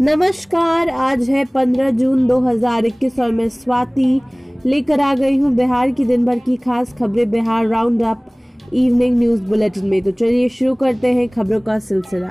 नमस्कार, आज है 15 जून 2021 और मैं स्वाति लेकर आ गई हूँ बिहार की दिन भर की खास खबरें Bihar round up evening news bulletin में। तो चलिए शुरू करते हैं खबरों का सिलसिला।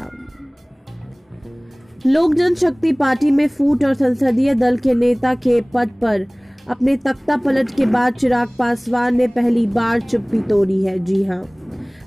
लोक जनशक्ति पार्टी में फूट और संसदीय दल के नेता के पद पर अपने तख्ता पलट के बाद चिराग पासवान ने पहली बार चुप्पी तोड़ी है। जी हाँ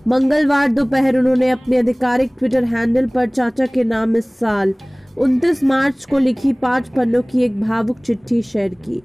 मंगलवार दोपहर उन्होंने अपने आधिकारिक ट्विटर हैंडल पर चाचा के नाम इस साल 29 मार्च को लिखी पाँच पन्नों की एक भावुक चिट्ठी शेयर की।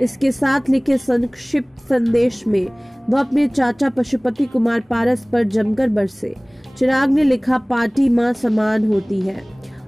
इसके साथ लिखे संक्षिप्त संदेश में, वह अपने चाचा पशुपति कुमार पारस पर जमकर बरसे। चिराग ने लिखा, पार्टी माँ समान होती है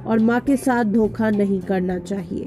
और माँ के साथ धोखा नहीं करना चाहिए।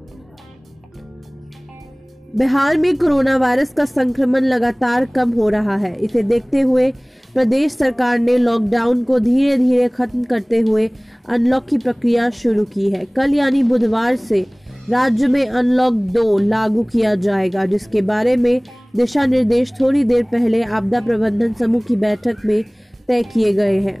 बिहार में कोरोना वायरस का संक्रमण लगातार कम हो रहा है। इसे देखते हुए प्रदेश सरकार ने लॉकडाउन को धीरे धीरे खत्म करते हुए अनलॉक की प्रक्रिया शुरू की है। कल यानी बुधवार से राज्य में अनलॉक दो लागू किया जाएगा, जिसके बारे में दिशा निर्देश थोड़ी देर पहले आपदा प्रबंधन समूह की बैठक में तय किए गए हैं।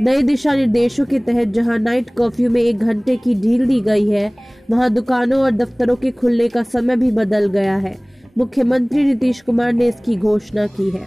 नए दिशा निर्देशों के तहत जहाँ नाइट कर्फ्यू में एक घंटे की ढील दी गई है, वहाँ दुकानों और दफ्तरों के खुलने का समय भी बदल गया है। मुख्यमंत्री नीतीश कुमार ने इसकी घोषणा की है।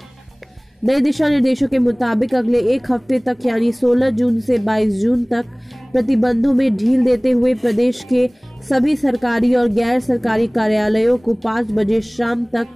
नए दिशा निर्देशों के मुताबिक अगले एक हफ़्ते तक, यानी 16 जून से 22 जून तक, प्रतिबंधों में ढील देते हुए प्रदेश के सभी सरकारी और गैर सरकारी कार्यालयों को 5 बजे शाम तक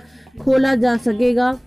खोला जा सकेगा।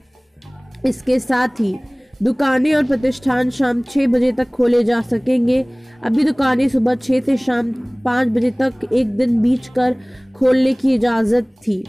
इसके साथ ही दुकानें और प्रतिष्ठान शाम 6 बजे तक खोले जा सकेंगे। अभी दुकानें सुबह 6 से शाम 5 बजे तक एक दिन बीच कर खोलने की इजाज़त थी।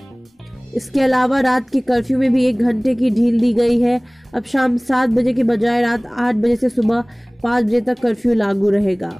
इसके अलावा रात के कर्फ्यू में भी एक घंटे की ढील दी गई है। अब शाम सात बजे के बजाय रात आठ बजे से सुबह पाँच बजे तक कर्फ्यू लागू रहेगा।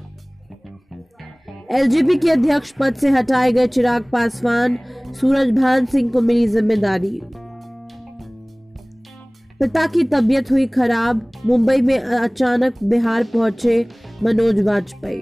एलजेपी के अध्यक्ष पद से हटाए गए चिराग पासवान सूरज भान सिंह को मिली ज़िम्मेदारी। पिता की तबीयत हुई खराब। मुंबई में अचानक बिहार पहुँचे मनोज वाजपेयी।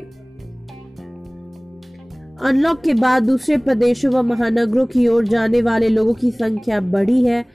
अनलॉक के बाद दूसरे प्रदेशों व महानगरों की ओर जाने वाले लोगों की संख्या बढ़ी है।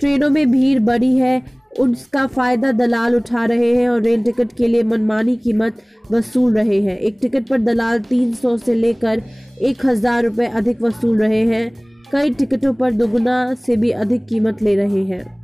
ट्रेनों में भीड़ बढ़ी है। उसका फ़ायदा दलाल उठा रहे हैं और रेल टिकट के लिए मनमानी कीमत वसूल रहे हैं। एक टिकट पर दलाल 300 से लेकर एक हज़ार रुपए अधिक वसूल रहे हैं। कई टिकटों पर दोगुना से भी अधिक कीमत ले रहे हैं।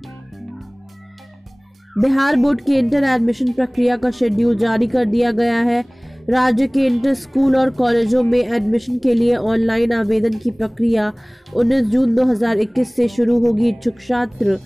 बिहार बोर्ड की इंटर एडमिशन प्रक्रिया का शेड्यूल जारी कर दिया गया है। राज्य के इंटर स्कूल और कॉलेजों में एडमिशन के लिए ऑनलाइन आवेदन की प्रक्रिया 19 जून 2021 से शुरू होगी। इच्छुक छात्र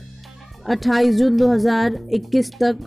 28 जून 2021 तक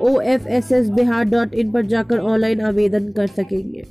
O F S S Bihar dot in पर जाकर ऑनलाइन आवेदन कर सकेंगे।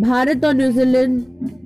भारत और न्यूजीलैंड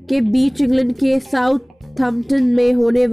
के बीच इंग्लैंड के साउथ थम्पटन में होने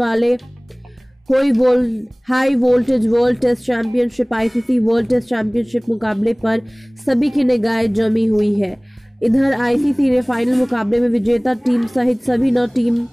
वाले high voltage world test championship ICC world test championship मुकाबले पर सभी की निगाहें जमी हुई है। इधर आईसीसी ने फाइनल मुकाबले में विजेता टीम सहित सभी नौ टीम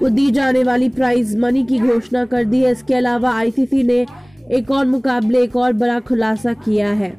को दी जाने वाली प्राइज मनी की घोषणा कर दी है। इसके अलावा आईसीसी ने एक और मुकाबले, एक और बड़ा खुलासा किया है,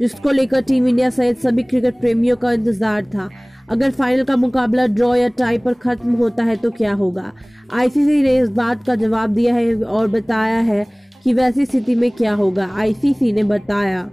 जिसको लेकर टीम इंडिया सहित सभी क्रिकेट प्रेमियों का इंतज़ार था। अगर फाइनल का मुकाबला ड्रॉ या टाई पर खत्म होता है तो क्या होगा? आईसीसी ने इस बात का जवाब दिया है और बताया है कि वैसी स्थिति में क्या होगा। आईसीसी ने बताया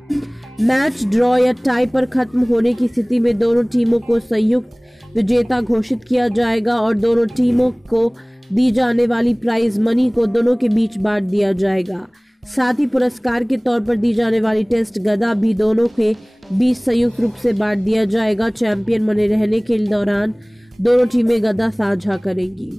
मैच ड्रॉ या टाई पर खत्म होने की स्थिति में दोनों टीमों को संयुक्त विजेता घोषित किया जाएगा और दोनों टीमों को दी जाने वाली प्राइज मनी को दोनों के बीच बांट दिया जाएगा। साथ ही पुरस्कार के तौर पर दी जाने वाली टेस्ट गदा भी दोनों के बीच संयुक्त रूप से बांट दिया जाएगा। चैंपियन बने रहने के दौरान दोनों टीमें गदा साझा करेंगी।